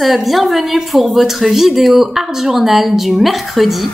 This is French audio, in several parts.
bienvenue pour votre vidéo Art Journal du mercredi.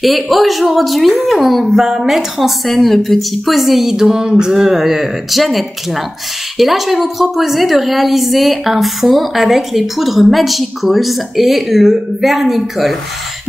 Et aujourd'hui, on va mettre en scène le petit Poséidon de euh, Janet Klein. Et là, je vais vous proposer de réaliser un fond avec les poudres Magicals et le vernicole.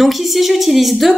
Donc ici, j'utilise deux,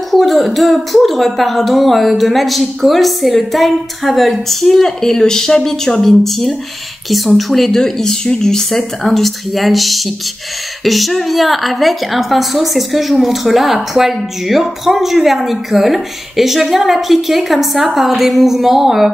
deux, poudres pardon, euh, de Magicals, c'est le Time Travel Teal et le Shabby Turbine Teal, qui sont tous les deux issus du set industriel chic. Je viens avec un pinceau, c'est ce que je vous montre là, à poil dur, prendre du vernicole et je viens l'appliquer comme ça par des mouvements... Euh,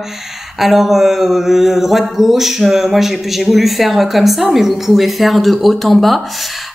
alors euh, droite gauche, euh, moi j'ai voulu faire comme ça, mais vous pouvez faire de haut en bas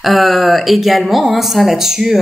euh, également. Hein, ça là-dessus,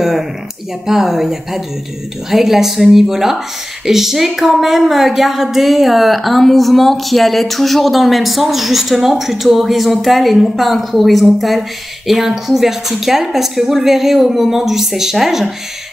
il n'y a pas, il a pas de, de, de règle à ce niveau-là. J'ai quand même gardé un mouvement qui allait toujours dans le même sens, justement plutôt horizontal et non pas un coup horizontal et un coup vertical, parce que vous le verrez au moment du séchage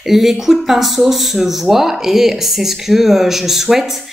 les coups de pinceau se voient et c'est ce que euh, je souhaite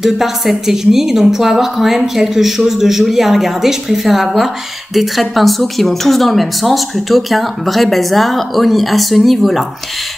de par cette technique. Donc pour avoir quand même quelque chose de joli à regarder, je préfère avoir des traits de pinceau qui vont tous dans le même sens plutôt qu'un vrai bazar à ce niveau-là.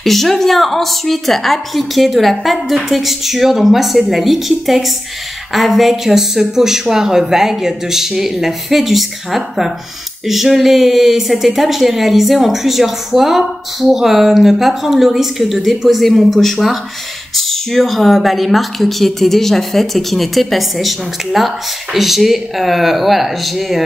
Je viens ensuite appliquer de la pâte de texture. Donc moi c'est de la Liquitex avec ce pochoir vague de chez La Fée du Scrap. Je l'ai, cette étape, je l'ai réalisée en plusieurs fois pour euh, ne pas prendre le risque de déposer mon pochoir sur euh, bah, les marques qui étaient déjà faites et qui n'étaient pas sèches. Donc là, j'ai euh, voilà, j'ai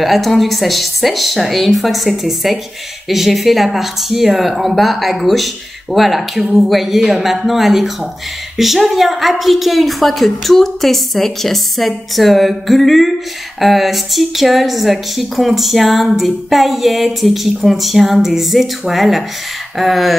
attendu que ça sèche et une fois que c'était sec, j'ai fait la partie en bas à gauche voilà, que vous voyez euh, maintenant à l'écran. Je viens appliquer une fois que tout est sec, cette euh, glue euh, Stickles qui contient des paillettes et qui contient des étoiles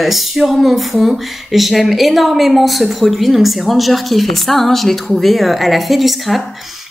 sur mon fond. J'aime énormément ce produit, donc c'est Ranger qui fait ça, hein. je l'ai trouvé à la Fée du Scrap.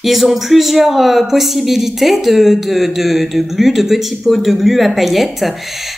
Ils ont plusieurs euh, possibilités de, de, de, de glue, de petits pots de glue à paillettes.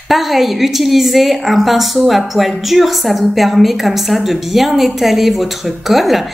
Pareil, utiliser un pinceau à poil dur, ça vous permet comme ça de bien étaler votre colle.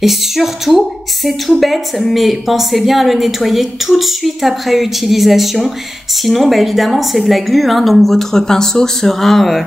Et surtout, c'est tout bête, mais pensez bien à le nettoyer tout de suite après utilisation. Sinon, bah évidemment, c'est de la glue, hein, donc votre pinceau sera... Euh,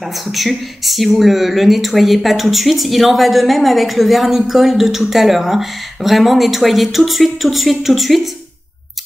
bah, foutu si vous le, le, nettoyez pas tout de suite. Il en va de même avec le vernicole de tout à l'heure. Hein. Vraiment nettoyer tout de suite, tout de suite, tout de suite.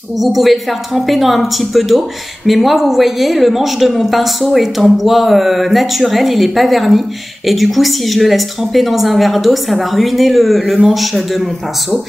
Vous pouvez le faire tremper dans un petit peu d'eau. Mais moi, vous voyez, le manche de mon pinceau est en bois euh, naturel, il n'est pas verni. Et du coup, si je le laisse tremper dans un verre d'eau, ça va ruiner le, le manche de mon pinceau.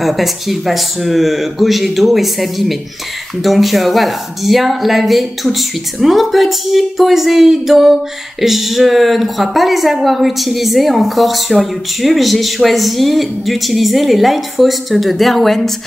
Euh, parce qu'il va se gauger d'eau et s'abîmer. Donc euh, voilà, bien laver tout de suite. Mon petit Poséidon, je ne crois pas les avoir utilisés encore sur YouTube. J'ai choisi d'utiliser les Light Faust de Derwent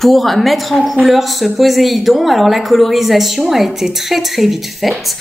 pour mettre en couleur ce Poséidon. Alors la colorisation a été très très vite faite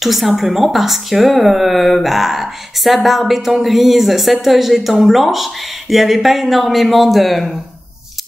tout simplement parce que euh, bah, sa barbe étant grise, sa toge étant blanche, il n'y avait pas énormément de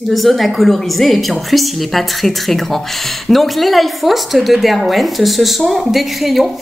de zone à coloriser et puis en plus il n'est pas très très grand. Donc les Life de Derwent ce sont des crayons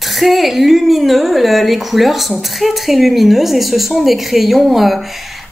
très lumineux, les couleurs sont très très lumineuses et ce sont des crayons euh,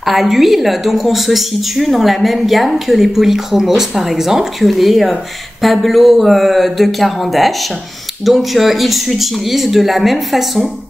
à l'huile, donc on se situe dans la même gamme que les polychromos par exemple, que les euh, Pablo euh, de Carandache. Donc ils s'utilisent de la même façon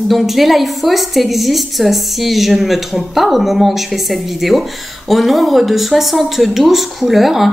donc les Life existent, si je ne me trompe pas, au moment où je fais cette vidéo, au nombre de 72 couleurs.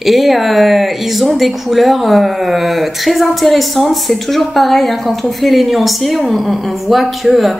Et euh, ils ont des couleurs euh, très intéressantes. C'est toujours pareil, hein, quand on fait les nuanciers, on, voit que euh,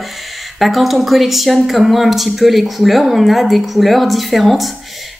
bah, quand on collectionne comme moi un petit peu les couleurs, on a des couleurs différentes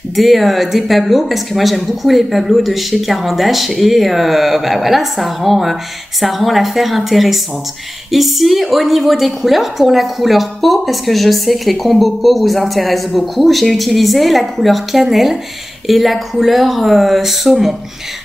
des, euh, des parce que moi j'aime beaucoup les Pablo de chez Carandache et euh, bah voilà ça rend euh, ça rend l'affaire intéressante. Ici au niveau des couleurs pour la couleur peau parce que je sais que les combos peau vous intéressent beaucoup, j'ai utilisé la couleur cannelle et la couleur saumon.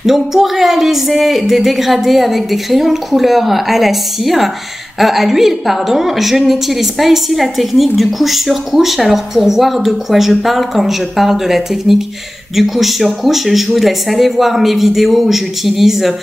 Donc pour réaliser des dégradés avec des crayons de couleur à la cire, euh, à l'huile, pardon, je n'utilise pas ici la technique du couche sur couche. Alors pour voir de quoi je parle quand je parle de la technique du couche sur couche, je vous laisse aller voir mes vidéos où j'utilise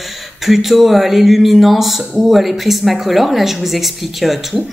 plutôt euh, les luminances ou euh, les prismacolors. Là, je vous explique tout.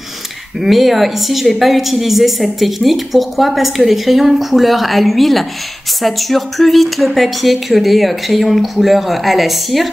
Mais euh, ici, je vais pas utiliser cette technique. Pourquoi? Parce que les crayons de couleur à l'huile saturent plus vite le papier que les euh, crayons de couleur à la cire.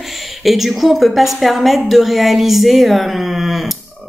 Et du coup, on peut pas se permettre de réaliser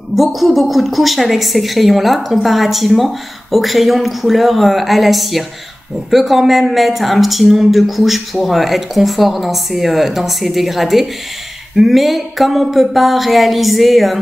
beaucoup, beaucoup de couches avec ces crayons-là comparativement aux crayons de couleur à la cire. On peut quand même mettre un petit nombre de couches pour être confort dans ces, dans ces dégradés. Mais comme on peut pas réaliser euh,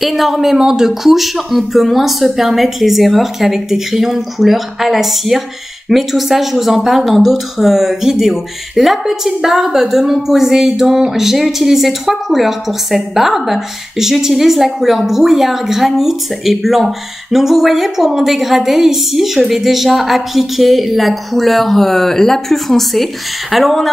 énormément de couches, on peut moins se permettre les erreurs qu'avec des crayons de couleur à la cire. Mais tout ça, je vous en parle dans d'autres euh, vidéos. La petite barbe de mon Poséidon, j'ai utilisé trois couleurs pour cette barbe. J'utilise la couleur brouillard, granit et blanc. Donc vous voyez, pour mon dégradé ici, je vais déjà appliquer la couleur euh, la plus foncée. Alors on a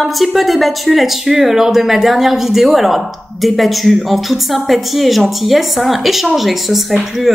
un petit peu débattu là-dessus euh, lors de ma dernière vidéo. Alors débattu en toute sympathie et gentillesse, hein, échanger, ce serait plus,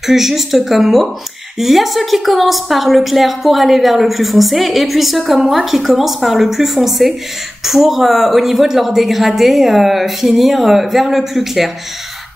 plus juste comme mot. Il y a ceux qui commencent par le clair pour aller vers le plus foncé, et puis ceux comme moi qui commencent par le plus foncé pour, euh, au niveau de leur dégradé, euh, finir euh, vers le plus clair.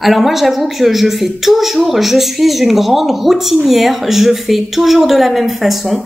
Alors moi j'avoue que je fais toujours, je suis une grande routinière, je fais toujours de la même façon.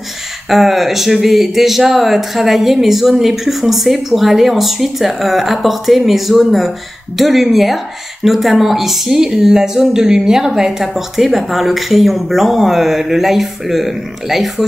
Euh, je vais déjà euh, travailler mes zones les plus foncées pour aller ensuite euh, apporter mes zones de lumière. Notamment ici, la zone de lumière va être apportée bah, par le crayon blanc, le Life, le Life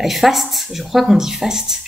Life Fast, je crois qu'on dit Fast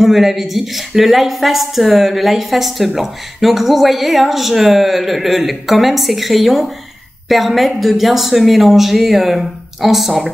on me l'avait dit, le Life Fast, le Life Fast blanc. Donc vous voyez, hein, je, quand même ces crayons permettent de bien se mélanger ensemble.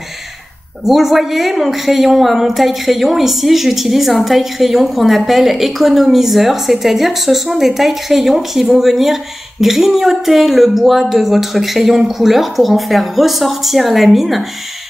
Vous le voyez, mon crayon, euh, mon taille crayon ici, j'utilise un taille crayon qu'on appelle économiseur, c'est-à-dire que ce sont des tailles crayons qui vont venir grignoter le bois de votre crayon de couleur pour en faire ressortir la mine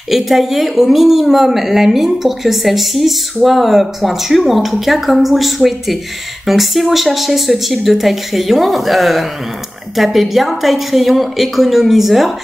et tailler au minimum la mine pour que celle-ci soit euh, pointue ou en tout cas comme vous le souhaitez. Donc si vous cherchez ce type de taille crayon, euh, tapez bien taille crayon économiseur.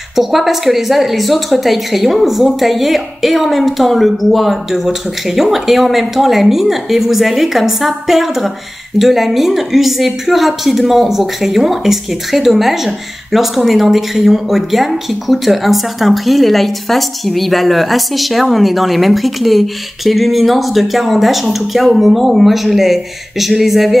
Pourquoi? Parce que les, les autres tailles crayons vont tailler et en même temps le bois de votre crayon et en même temps la mine et vous allez comme ça perdre de la mine, user plus rapidement vos crayons et ce qui est très dommage lorsqu'on est dans des crayons haut de gamme qui coûtent un certain prix, les Light Fast ils, valent assez cher, on est dans les mêmes prix que les, que les luminances de Carandache en tout cas au moment où moi je les, je les avais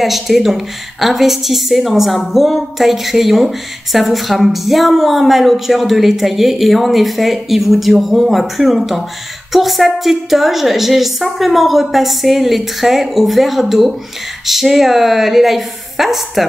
achetés donc investissez dans un bon taille crayon, ça vous fera bien moins mal au cœur de les tailler et en effet ils vous dureront plus longtemps. Pour sa petite toge, j'ai simplement repassé les traits au verre d'eau. Chez euh, les Life Fast,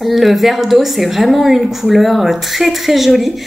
le verre d'eau, c'est vraiment une couleur euh, très très jolie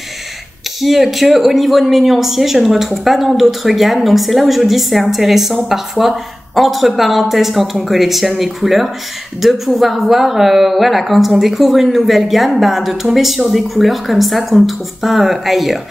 qui euh, que au niveau de mes nuanciers, je ne retrouve pas dans d'autres gammes. Donc c'est là où je vous dis c'est intéressant parfois entre parenthèses quand on collectionne les couleurs, de pouvoir voir, voilà, quand on découvre une nouvelle gamme, bah, de tomber sur des couleurs comme ça qu'on ne trouve pas ailleurs.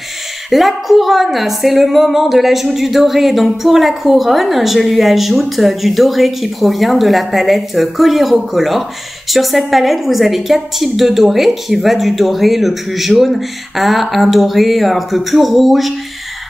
La couronne, c'est le moment de l'ajout du doré. Donc pour la couronne, je lui ajoute du doré qui provient de la palette Coliro Color. Sur cette palette, vous avez quatre types de doré qui va du doré le plus jaune à un doré un peu plus rouge,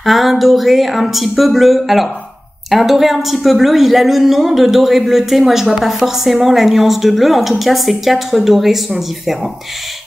à un doré un petit peu bleu. Alors, un doré un petit peu bleu, il a le nom de doré bleuté. Moi, je vois pas forcément la nuance de bleu. En tout cas, ces quatre dorés sont différents.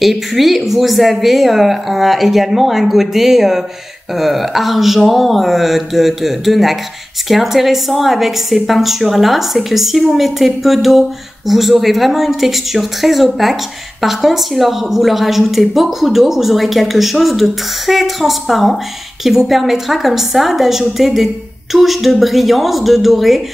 Et puis, vous avez euh, également un godet euh, euh, argent de, de, nacre. Ce qui est intéressant avec ces peintures-là, c'est que si vous mettez peu d'eau, vous aurez vraiment une texture très opaque. Par contre, si vous leur ajoutez beaucoup d'eau, vous aurez quelque chose de très transparent qui vous permettra comme ça d'ajouter des touche de brillance, de doré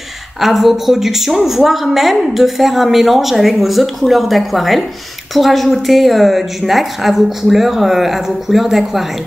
à vos productions, voire même de faire un mélange avec vos autres couleurs d'aquarelle pour ajouter euh, du nacre à vos couleurs, euh, à vos couleurs d'aquarelle.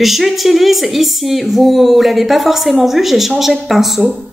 J'utilise ici, vous l'avez pas forcément vu, j'ai changé de pinceau.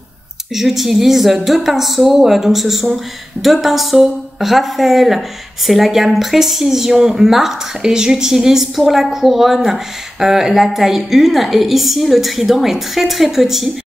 J'utilise deux pinceaux, euh, donc ce sont deux pinceaux Raphaël, c'est la gamme Précision Martre et j'utilise pour la couronne la taille 1 et ici le trident est très très petit.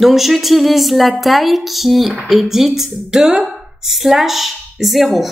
Donc j'utilise la taille qui est dite 2 slash 0.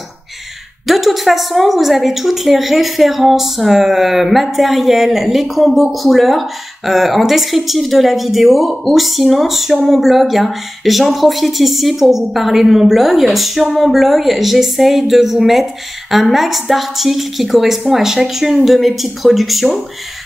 De toute façon, vous avez toutes les références euh, matérielles, les combos couleurs euh, en descriptif de la vidéo ou sinon sur mon blog. Hein. J'en profite ici pour vous parler de mon blog. Sur mon blog, j'essaye de vous mettre un max d'articles qui correspond à chacune de mes petites productions.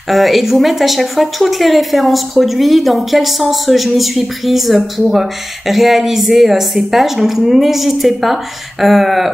Euh, et de vous mettre à chaque fois toutes les références produits, dans quel sens je m'y suis prise pour euh, réaliser euh, ces pages. Donc n'hésitez pas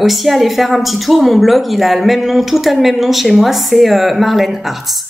aussi à aller faire un petit tour. Mon blog, il a le même nom, tout a le même nom chez moi, c'est Marlène Arts.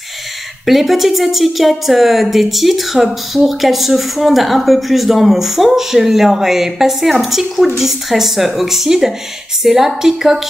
Les petites étiquettes des titres, pour qu'elles se fondent un peu plus dans mon fond, je leur ai passé un petit coup de distress oxyde. C'est la Peacock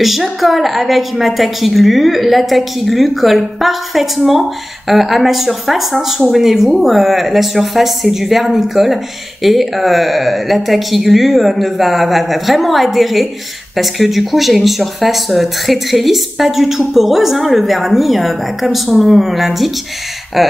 Je colle avec ma taquiglu. La taquiglu colle parfaitement euh, à ma surface. Hein. Souvenez-vous, euh, la surface c'est du vernicole et euh, la taquiglu ne va, va, vraiment adhérer parce que du coup j'ai une surface très très lisse, pas du tout poreuse. Hein. Le vernis, bah, comme son nom l'indique,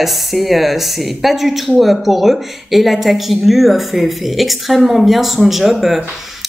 c'est c'est pas du tout poreux et la taquiglu fait, fait extrêmement bien son job.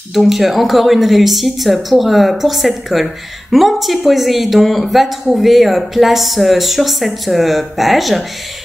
Donc euh, encore une réussite pour, euh, pour cette colle. Mon petit Poséidon va trouver euh, place sur cette page.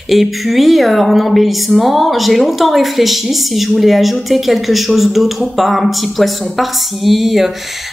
Et puis en embellissement, j'ai longtemps réfléchi si je voulais ajouter quelque chose d'autre ou pas, un petit poisson par-ci,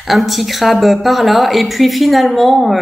un petit crabe par-là. Et puis finalement,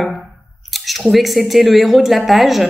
je trouvais que c'était le héros de la page.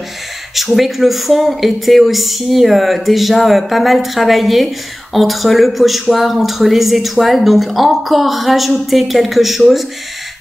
Je trouvais que le fond était aussi déjà pas mal travaillé entre le pochoir, entre les étoiles. Donc encore rajouter quelque chose.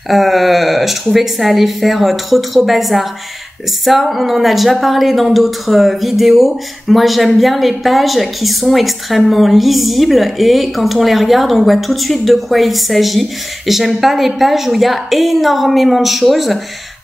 Euh, je trouvais que ça allait faire euh, trop trop bazar. Ça, on en a déjà parlé dans d'autres euh, vidéos. Moi, j'aime bien les pages qui sont extrêmement lisibles et quand on les regarde, on voit tout de suite de quoi il s'agit. J'aime pas les pages où il y a énormément de choses.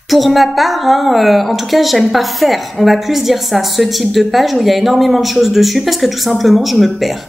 Pour ma part, hein, euh, en tout cas, j'aime pas faire, on va plus dire ça, ce type de page où il y a énormément de choses dessus parce que tout simplement, je me perds.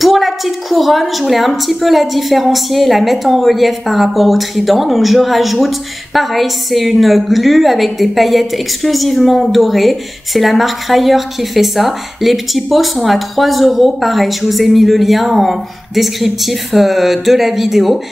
Pour la petite couronne, je voulais un petit peu la différencier, la mettre en relief par rapport au trident. Donc je rajoute, pareil, c'est une glue avec des paillettes exclusivement dorées. C'est la marque Rayer qui fait ça. Les petits pots sont à 3 euros. Pareil, je vous ai mis le lien en descriptif euh, de la vidéo.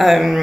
Euh,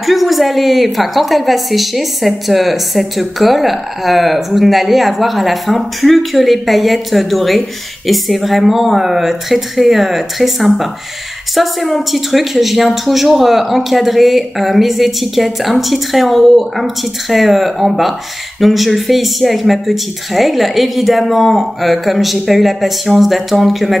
plus vous allez, enfin quand elle va sécher cette euh, cette colle, euh, vous n'allez avoir à la fin plus que les paillettes dorées et c'est vraiment euh, très très très sympa. Ça c'est mon petit truc. Je viens toujours encadrer mes étiquettes, un petit trait en haut, un petit trait en bas. Donc je le fais ici avec ma petite règle. Évidemment, comme j'ai pas eu la patience d'attendre que ma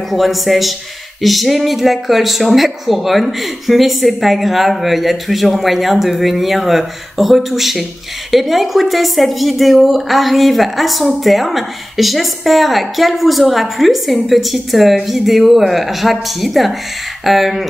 couronne sèche j'ai mis de la colle sur ma couronne, mais c'est pas grave, il y a toujours moyen de venir euh, retoucher. Eh bien écoutez, cette vidéo arrive à son terme. J'espère qu'elle vous aura plu. C'est une petite euh, vidéo euh, rapide.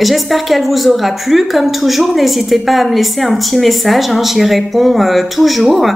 J'espère qu'elle vous aura plu. Comme toujours, n'hésitez pas à me laisser un petit message. Hein, J'y réponds toujours.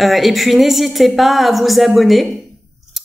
et puis n'hésitez pas à vous abonner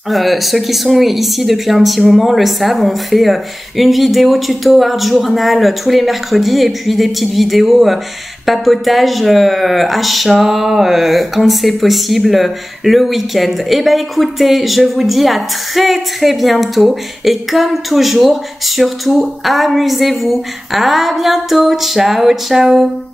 euh, ceux qui sont ici depuis un petit moment le savent, on fait euh, une vidéo tuto art journal tous les mercredis et puis des petites vidéos euh, papotage achat quand c'est possible le week-end. Et eh ben écoutez, je vous dis à très très bientôt et comme toujours, surtout amusez-vous. À bientôt. Ciao ciao.